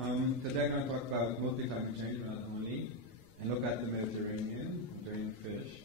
Um, today I'm going to talk about multi-climate change, not only, and look at the Mediterranean, Mediterranean fish.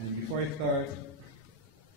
And before I start,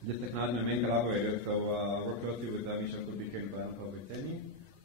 just acknowledge my main collaborator. So I uh, I work closely with uh, Michel Kulbicki and Brian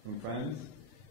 from France.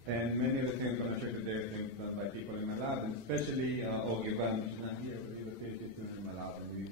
And many of the things I'm going to share today are things done by people in my lab, and especially uh, Ivan, which is not here, but he's a PhD student in my lab, and we,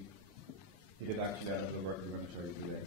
he did actually lot of the work we're going to show you today.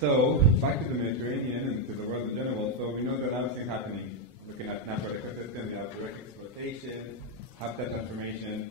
So, back to the Mediterranean and to the world in general. So, we know that a lot of things happening looking at natural direct exploitation, habitat transformation,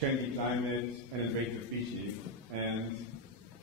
changing climate, and invasive species. And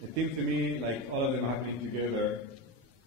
it seems to me like all of them are happening together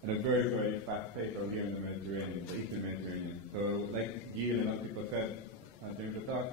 at a very, very fast pace over here in the Mediterranean, the eastern Mediterranean. So, like Gil and other people said uh, during the talk,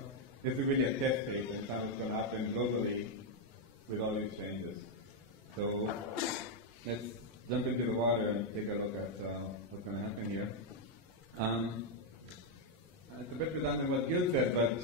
this is really a test case and it's going to happen globally with all these changes. So, let's jump into the water and take a look at uh, what's going to happen here. Um, it's a bit redundant what Gil said, but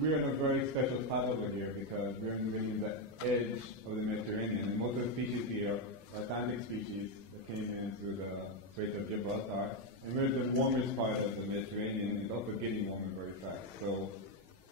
we're in a very special spot over here because we're in really the edge of the Mediterranean. And most of the species here are Atlantic species that came in through the Strait of Gibraltar. And we're the warmest part of the Mediterranean, and it's also getting warmer very fast. So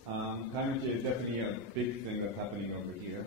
um, climate change is definitely a big thing that's happening over here.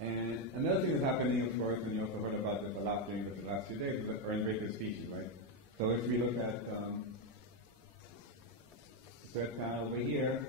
And another thing that's happening, of course, and you also heard about this a lot during the last few days, are invasive species, right? So if we look at um, Suez Canal over here,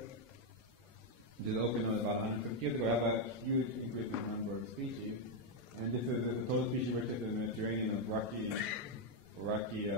which is open about 150 years we have a huge increase in number of species. And this is the total species richness in the Mediterranean of rocky, rocky uh,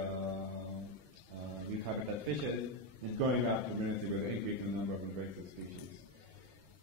uh, habitat fishes is going up tremendously with the increase in the number of invasive species.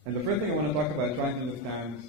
And the first thing I want to talk about is trying to understand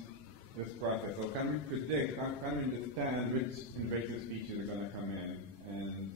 this process. So can we predict, can we understand which invasive species are going to come in and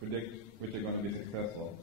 predict which are going to be successful?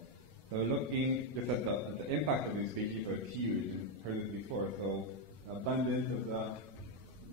So looking just at the, at the impact of these species, it's huge, and heard this before. So abundance of the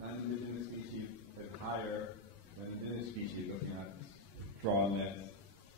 non-indigenous species is higher than indigenous species, looking at straw nets,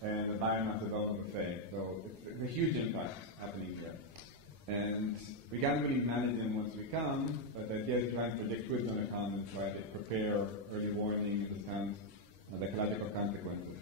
and the biomass is the same. So it's, it's a huge impact happening here. And we can't really manage them once we come, but the idea is to try and predict who's going to come and try to prepare early warning, understand uh, the ecological consequences.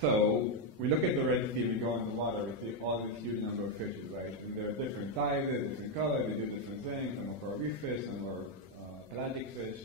So we look at the Red Sea, we go in the water, we see all this huge number of fishes, right? And there are different sizes, different colors, they do different things. Some are reef fish, some are uh, pelagic fish.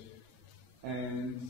And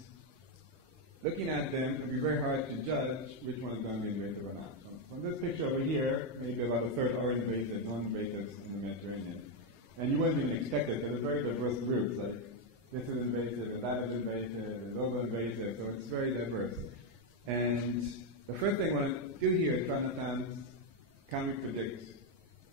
looking at them, it would be very hard to judge which one is going to be invasive or not. So from this picture over here, maybe about a third are invasive, non-invasive in the Mediterranean. And you wouldn't even expect it. There's very diverse groups, like this is invasive, and that is invasive, and are invasive, so it's very diverse. And the first thing I want to do here is to understand, can we predict,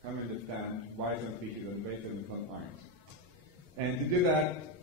can we understand why some species are invasive and some aren't? And to do that,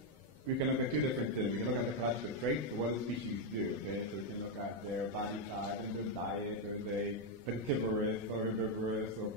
we can look at two different things. We can look at the ecological traits, of what the species do. Okay? So we can look at their body type and their diet, are they frugivorous or herbivorous or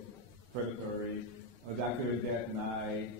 predatory, what's activity at night,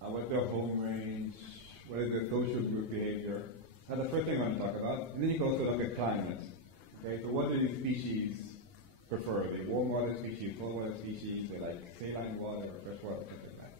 uh, what's their home range, what is their social group behavior. That's the first thing I want to talk about. And then you can also look at climate. Okay, so what do these species prefer? They warm water species, cold water species, they like saline water or fresh water, like that.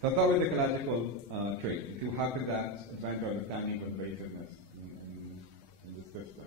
So I'll start with ecological uh, traits. How could that advance our understanding of invasiveness in, in, in the system?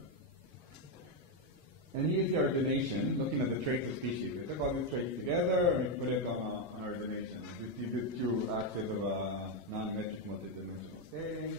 And here's the ordination, looking at the traits of species. We took all these traits together and we put it on, a, on ordination. This two axes of a non-metric multidimensional scaling,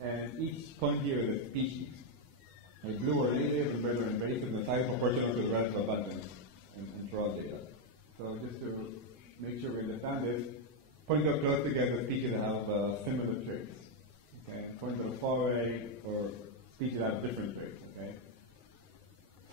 and each point here is a species. The the red are invasive, and the size proportional to the relative abundance and, and data. So just to make sure we understand this, point out close together species that have uh, similar traits. Okay, point out far away or species that have different traits. Okay.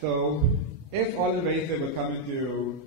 So if all invasive would come into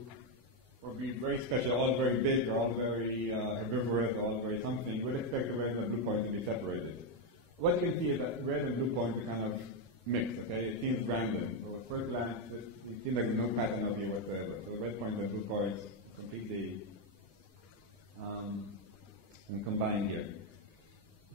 or be very special, all very big, or all very uh, herbivorous, or all very something, you would expect the red and blue points to be separated. What you can see is that red and blue points are kind of mixed, okay? It seems random. So at first glance, it, seems like no pattern up here whatsoever. So the red points and blue points completely um, combined here.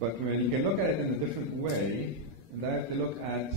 But when you can look at it in a different way, and I have to look at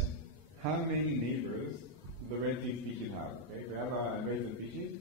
how many neighbors the red sea species have. Okay, we have a invasive species.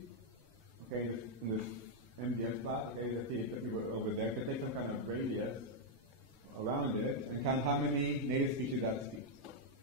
Okay, in this, in this MDM spot, okay, let's see if over there, can take some kind of radius around it and count how many native species that species.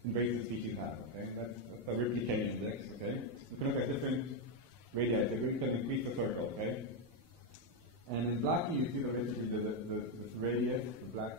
Invasive species have. Okay, that's, a replication index. Okay, we can look at different radii. So we can increase the circle. Okay, and in black you see the, the, the, the, radius, the black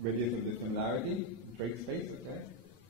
radius of the similarity, trait space. Okay,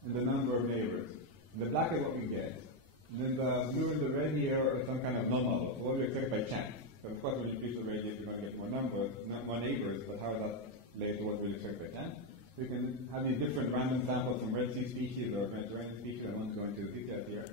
and the number of neighbors. The black is what we get. And then the blue and the red here are some kind of null So what do we expect by chance? So of course when you increase the radius you're going to get more numbers, not more neighbors, but how is that related to what we expect by chance? We can have these different random samples from Red Sea species or Mediterranean species. I won't go into the details here.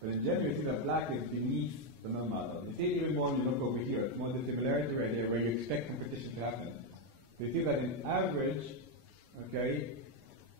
But in general, you see that black is beneath the null model. You see it even more when you look over here. It's more the similarity right here where you expect competition to happen. So you see that in average, okay,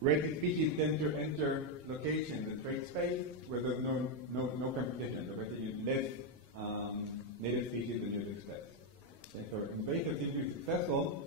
Red sea species tend to enter locations, the trait space, where there's no, no, no competition. So basically less um, native species than you'd expect. Okay, so invasive seems to be successful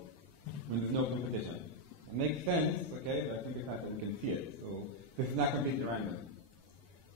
when there's no competition. It makes sense, okay, but I think it's fact that we can see it. So this is not completely random.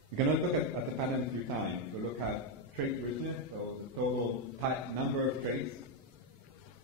We can also look at, at the pattern a few times. So look at trait richness, so the total number of traits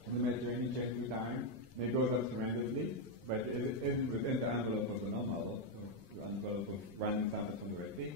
in the Mediterranean change through time. And it goes up randomly, but it isn't within the envelope of the null model, the envelope of random samples from the Red Sea.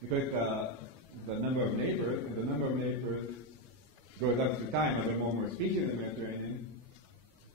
Because uh, the number of neighbors, and the number of neighbors goes up through time, there are more and more species in the Mediterranean,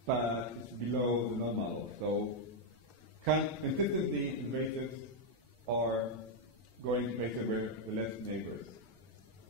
but it's below the model. So consistently invasives are going to places where the less neighbors.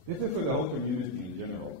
This is for the whole community in general.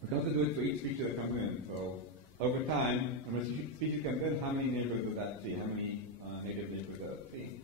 We can also do it for each species that comes in. So over time, when a species comes in, how many neighbors does that see? How many uh, native neighbors does it see?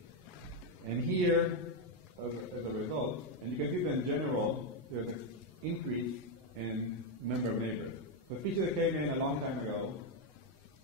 And here, as a, as a, result, and you can see that in general, there's an increase in number of neighbors. The species that came in a long time ago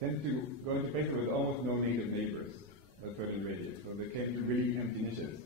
tend to go into places with almost no native neighbors at certain radius. So they came to really empty niches.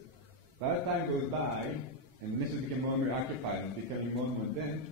But as time goes by, and niches become more and more occupied and becoming more and more dense,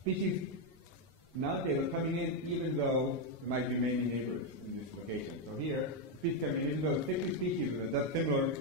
species nowadays are coming in even though there might be many neighbors in this location. So here, species coming in, even though 50 species that similar,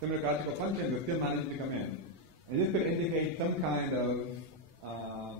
similar ecological functions are still managing to come in. And this could indicate some kind of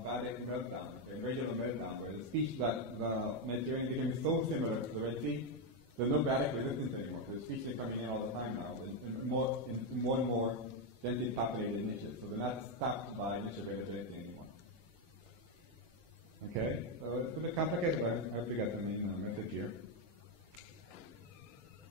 biotic meltdown, a regional meltdown, where the species that the Mediterranean became so similar to the Red Sea, there's no biotic resistance anymore. The species are coming in all the time now, in, in more, in more and more densely populated niches. So they're not stopped by niche availability anymore. Okay, so it's a bit complicated, but I hope you got the main uh, message here.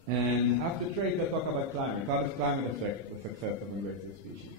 And after trade, let's talk about climate. How does climate affect the success of invasive species?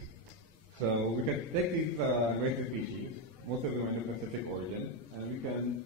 So we can take these uh, invasive species, most of them are Indo-Pacific origin, and we can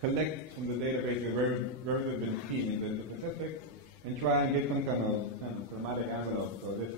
collect from the database where, they've been seen in the Indo-Pacific and try and get some kind of, of climatic envelope. So this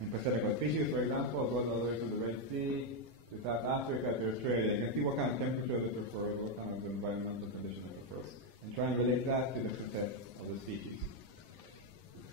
in Pacific species, for example, goes all the way from the Red Sea to South Africa to Australia. Can see what kind of temperature they prefer, what kind of environmental conditions they prefer, and try and relate that to the success of the species.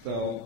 So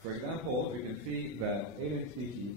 for example, we can see that alien species,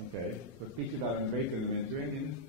okay, that are invasive in the Mediterranean,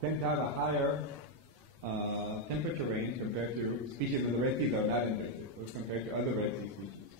tend to have a higher uh, temperature range compared to species in the Red Sea that are not invasive, as compared to other Red Sea species.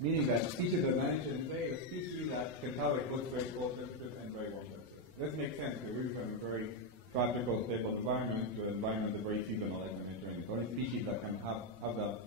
Meaning that species that manage to invade are species that can tolerate both very cold temperatures and very warm temperatures. This makes sense. We're from a very tropical, stable environment to an environment that's very seasonal like the Mediterranean. The only species that can have, have the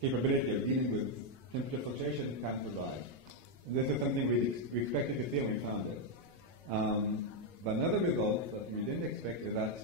capability of dealing with temperature fluctuations can survive. This is something we, we expected to see when we found it. Um, but another result that we didn't expect is that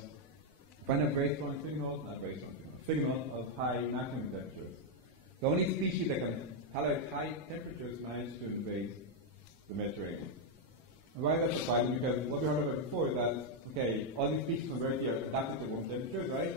find a very strong signal, not very strong signal, signal of high maximum temperatures. The only species that can tolerate high temperatures managed to invade the Mediterranean. And why is that surprising? Because what we heard about before is that, okay, all these species from Earth are adapted to warm temperatures, right?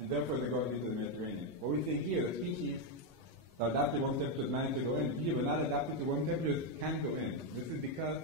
And therefore they're going into the Mediterranean. What we see here, the species the adaptive warm temperatures managed to go in. Here, not adapted to warm temperatures can go in. This is because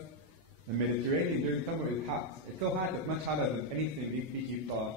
the Mediterranean during summer is hot. It's so hot, it's much hotter than anything these species saw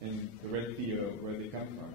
in the Red Sea or where they come from.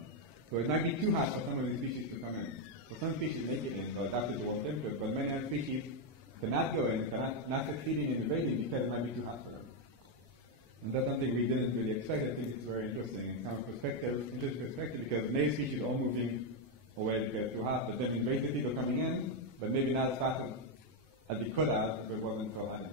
So it might be too hot for some of these species to come in. So some species make it in, they're adapted to warm temperatures, but many other species cannot go in, cannot not succeeding in invading because it might be too hot for them. And that's something we didn't really expect. I think it's very interesting in kind of perspective, interesting perspective because many species are moving away because too hot. But then invasive people coming in, but maybe not as fast as, as they could have if it wasn't so hot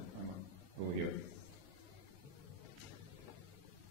here.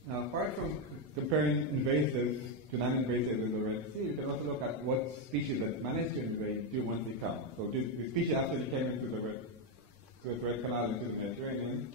Now, apart from comparing invasives to non-invasive in the Red Sea, you can also look at what species that managed to invade do once they come. So the species they came into the Red, the Red Canal into the Mediterranean,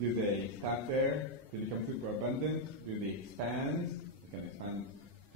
do they stop there? Do they become super abundant? Do they expand? They can expand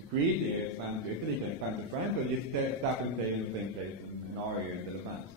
to Crete, they expand to Italy, they can expand to France, or do they stop and stay in the same place in, our area, in the Levant?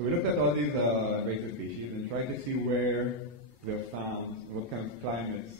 So we looked at all these uh, invasive species and tried to see where they're found, what kind of climates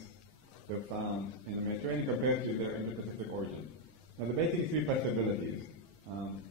they're found in the Mediterranean compared to their Indo-Pacific origin. Now, the basic three possibilities, um,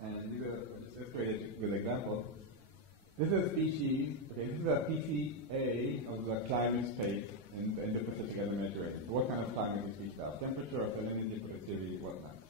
and these are just illustrated with an example. This is a species, okay, this is a PCA of the climate space in the Indo-Pacific and the Mediterranean. What kind of climate is speak about? Temperature, salinity, productivity, whatnot.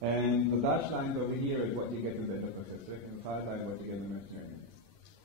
And the dashed lines over here is what you get in the Indo-Pacific, and the solid line what you get in the Mediterranean.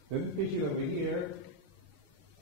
This species over here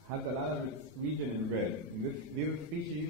has a lot of its region in red. And this, these are species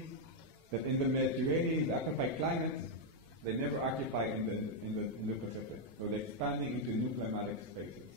that in the Mediterranean, the occupied climates, they never occupy in the, in the, in the Pacific. So they're expanding into new climatic spaces.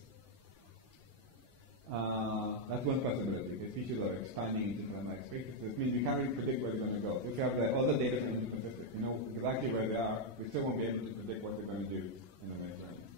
Uh, that's one possibility. The species are expanding into climatic spaces. This means we can't really predict where they're going to go. If you have the, all the data from the Pacific, you know exactly where they are, we still won't be able to predict what they're going to do in the Mediterranean.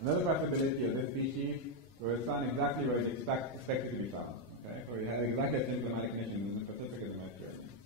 Another possibility of this species, where it's found exactly where it's expect, expected to be found. Okay? Or you have exactly the same climatic conditions in the Pacific and the Mediterranean.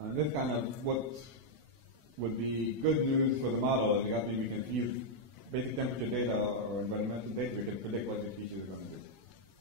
And this kind of what would be good news for the model is that we can use basic temperature data or environmental data, we can predict what the species is going to do.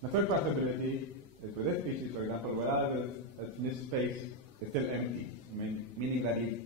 The third possibility is for this species, for example, where out of this space is still empty, I mean, meaning that it's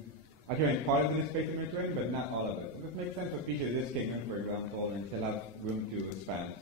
occupying part of the space in Mediterranean, but not all of it. So this makes sense for species this kingdom, for example, and still have room to expand.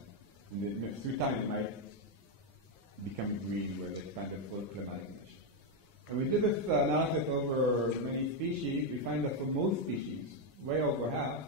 And through time, it might become green where they expanded full climatic condition. And we did this analysis over many species. We find that for most species, way over half,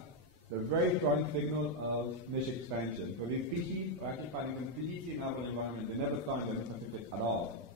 the very strong signal of niche expansion. So these species are actually finding completely novel environment they never saw in the Pacific at all.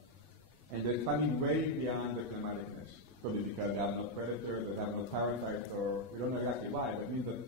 And they're expanding way beyond the climatic niche. Probably because they have no predators, they have no parasites, or we don't know exactly why, but it means that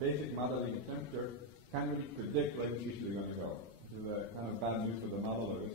basic modeling of temperature can't really predict where the species are going to go. This is a kind of bad news for the modelers.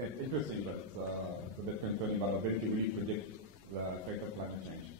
It's interesting, but it's, uh, it's, a bit concerning about ability to really predict the effect of climate change.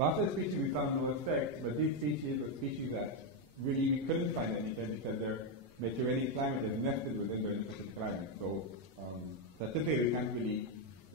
After species, we found no effect, but these species were species that really we couldn't find anything because their Mediterranean climate is nested within their Pacific climate. So um, statistically, we can't really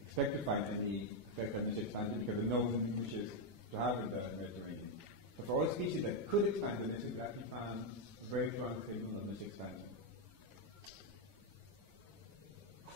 expect to find any effect of niche expansion because the nose wishes to have in the Mediterranean. But for all species that could expand the niche, we actually found a very strong signal of niche expansion.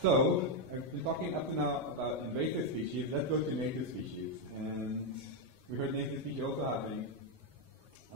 So, I've been talking up to now about invasive species. Let's go to native species. And we heard native species also having,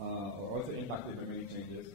uh, or also impacted by many changes.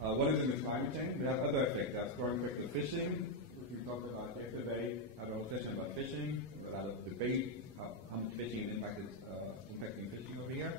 Uh, one is in the climate change. They have other effects. They have strong effects of fishing, which we talked about yesterday. I had a whole session about fishing. A lot of debate how, how much fishing is impacted, uh, impacting fishing over here.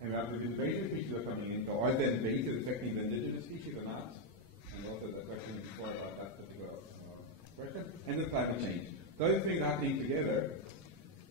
And we have the invasive species are coming in. So are the invasive affecting the indigenous species or not? And also the question before about that particular question. and the climate change. Those things are happening together,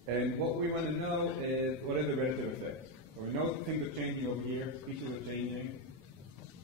and what we want to know is what are the relative effects. So we know things are changing over here, species are changing.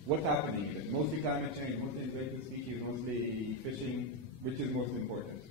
What's happening? Is mostly climate change, mostly invasive species, mostly fishing? Which is most important?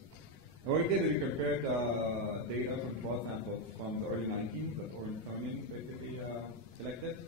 And what we did is we compared uh, data from 12 samples from the early 19s that Ornithonians basically uh, selected,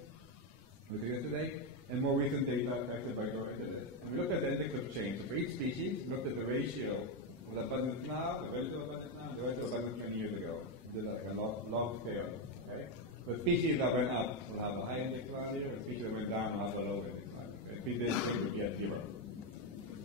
look at today, and more recent data collected by Dora And we looked at the index of change. So for each species, we looked at the ratio of the abundance now, the relative abundance and the relative abundance 20 years ago. Did like a log, log scale. Okay? The species that went up will have a high index value, and species that went down will have a low index value. And species that would be zero.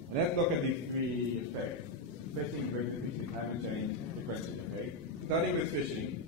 And let's look at these three effects. Fishing versus species, climate change, the question, okay? Starting with fishing,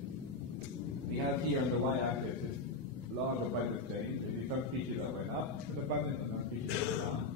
we have here on the y-axis log abundance change. Maybe some species that went up, but abundance of some species that went down.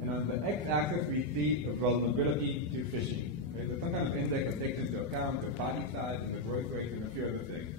And on the x-axis, we see the vulnerability to fishing. Okay? So some kind of index that takes the body size and the growth rate and a few other things.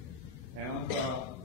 And on the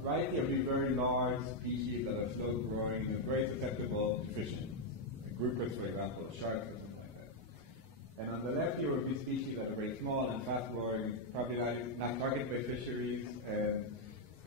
right, here will be very large species that are slow growing and very susceptible to fishing. Like groupers, for example, sharks or something like that. And on the left, here will be species that are very small and fast growing, probably not, targeted by fisheries, and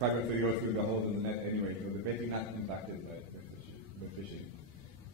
probably go through the holes in the net anyway, so they're basically not impacted by, by fishing.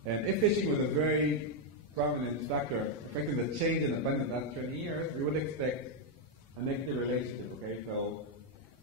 And if fishing was a very prominent factor affecting the change in abundance last 20 years, we would expect a negative relationship, okay? So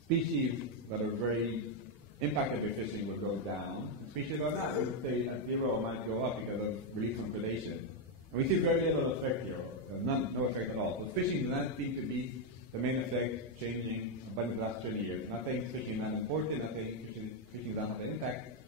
species that are very impacted by fishing will go down. Species that are not will stay at zero or might go up because of release from predation. And we see very little effect here, uh, none, no effect at all. So fishing does not seem to be the main effect changing in the last 20 years. Not saying fishing is not important, not saying fishing, fishing does not have an impact,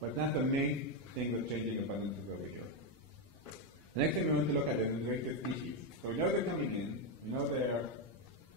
but not the main thing that's changing abundance over here. The next thing we want to look at is invasive species. So we know they're coming in, we know they're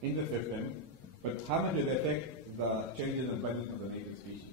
in the system, but do they affect the change in abundance of the native species?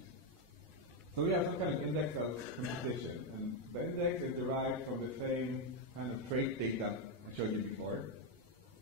So we have some kind of index of competition, and the index is derived from the same kind of trait data I showed you before.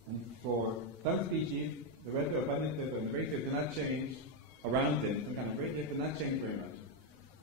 And for some species, the relative abundances and the rates do not change around them, some kind of rate do not change very much.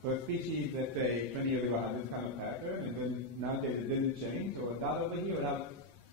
So a species that say 20 years ago had this kind of pattern, and then nowadays it didn't change, so dot over here would have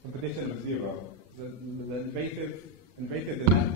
competition of zero. The, the invasive, invasive did not,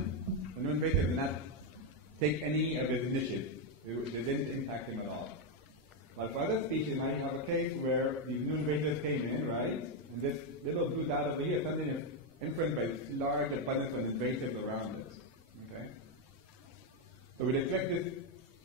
the new invasive did not take any of his initiative. They didn't impact him at all. But for other species, you have a case where these new invasives came in, right? And this little blue dot over here, something is influenced by this large abundance of invasives around it. Okay? So we'd expect this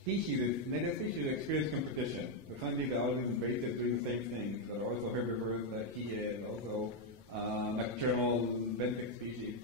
species, this native species experience competition. The fungi are these invasive doing the same things. There are also herbivores like he is, also uh, nocturnal benthic species.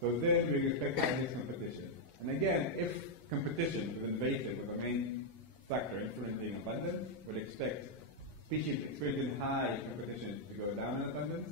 So then we expect this competition. And again, if competition with invasive was the main factor influencing abundance, we'd expect species experiencing high competition to go down in abundance,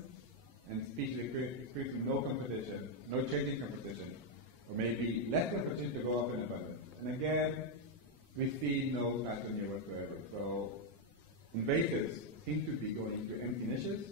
and species experiencing no competition, no changing competition, or maybe less competition to go up in abundance. And again, we see no pattern here whatsoever. So invasives seem to be going to empty niches,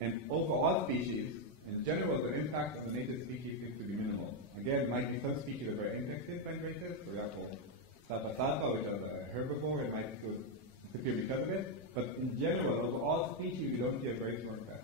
and overall species, in general, the impact on the native species seems to be minimal. Again, might be some species that are very impacted by invasives, for example, Sarpa salpa, which is a herbivore, it might disappear because of it. But in general, over all species, we don't see a very strong pattern.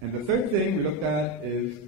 And the third thing we looked at is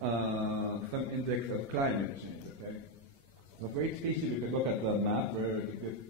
uh, some index of climate change. Okay, so for each species, we could look at the map where it exists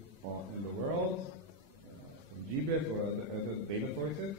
in the world, uh, from GBIF or other, other data sources,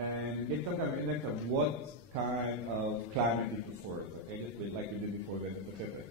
and some kind of index of what kind of climate before us. Okay, just like we did before the Pacific.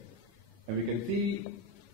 And we can see,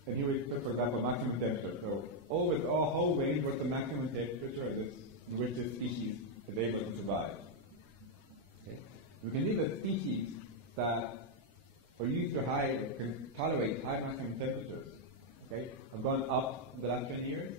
and here we put, for example, maximum temperature. So over the whole range, what's the maximum temperature this, in which this species is able to survive. Okay? We can see the species that are used to high, can tolerate high maximum temperatures, okay, have gone up in the last 20 years,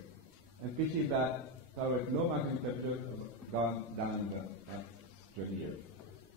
and species that tolerate low maximum temperatures gone down in the last 20 years.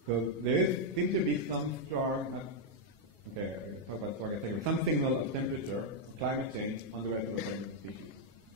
So there is, seems to be some strong, uh, okay, talk about strong, I think, some signal of temperature, climate change on the rest of the species.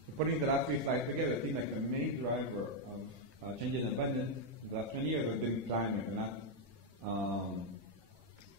So putting the last three slides together, it seems like the main driver of uh, change in abundance in the last 20 years has been climate and not, um,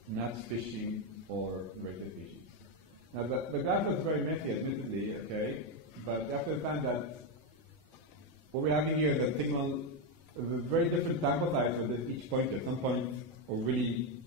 not fishing or greater species. Now the, the graph is very messy, admittedly, okay, but after to understand that what we're having here is a signal there's a very different sample size for each point. At some point or really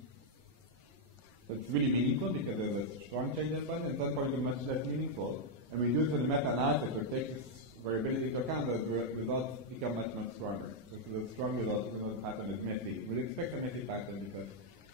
it's really meaningful because there's a strong change in button, and some points are much less meaningful. And we do it in meta-analysis it takes this variability into account, the results become much, much stronger. So the strong though the pattern is messy. We'd expect a messy pattern because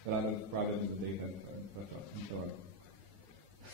a lot of problems the data and so on.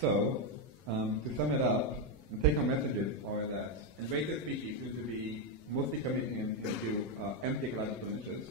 So, um, to sum it up, the take-home messages are that invasive species seem to be mostly coming in into uh, empty ecological niches.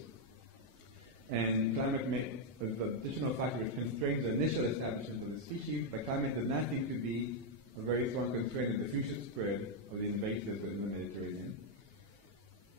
And climate may, is the additional factor which constrains the initial establishment of the species, but climate does not seem to be a very strong constraint in the future spread of the invasives in the Mediterranean.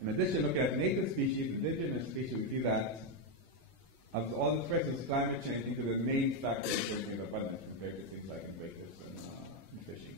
In addition, looking at native species, indigenous species, we see that of all the threats of climate change into the main factor in abundance compared to things like invasives and, uh, and fishing.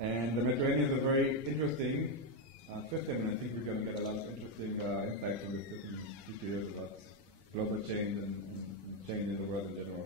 And the Mediterranean is a very interesting system, and I think we're going to get a lot of interesting uh, insights from this future years about global change and, and, change in the world in general.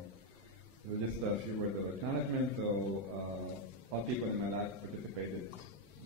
So just a few words of acknowledgement. So uh, all people in my lab participated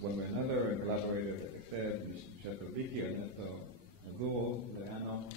one way or another and collaborated, like I said, Michelle Vicky, Ernesto Azzurro, Leano,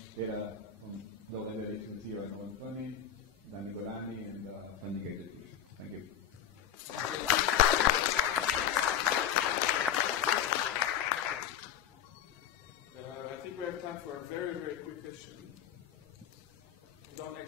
um, Bill Ederick, who's here, and Owen Funny, Danny Golani, and uh, Fanny Gated. Thank you.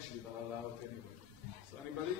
Actually, but I'll allow it anyway. So anybody?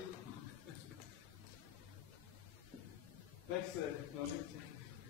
Next, uh, you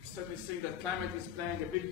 certainly think that climate is playing a big